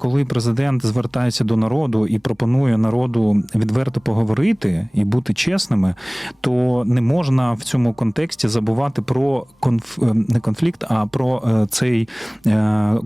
коли президент звертається до народу і пропонує народу відверто поговорити і бути чесними, то не можна в цьому контексті забувати про конф... е, не конфлікт, а про е, цей е,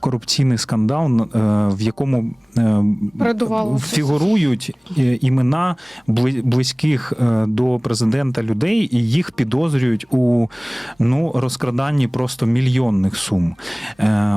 корупційний скандал, в якому фігурують імена близьких до президента людей, і їх підозрюють у ну розкраданні просто мільйонних сум.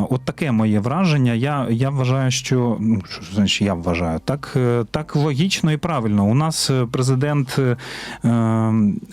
От таке моє враження. Я, я вважаю, що ну що значить, я вважаю, так, е, так логічно і правильно. У нас е, президент е,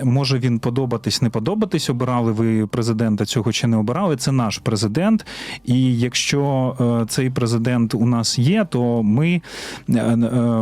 може він подобатись, не подобатись. Обирали ви президента цього чи не обирали. Це наш президент. І якщо цей президент у нас є, то ми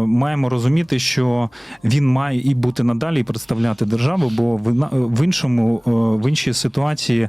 маємо розуміти, що він має і бути надалі і представляти державу, бо в іншому в іншій ситуації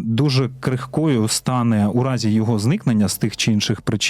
дуже крихкою стане у разі його зникнення з тих чи інших причин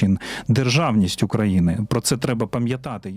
державність України. Про це треба пам'ятати.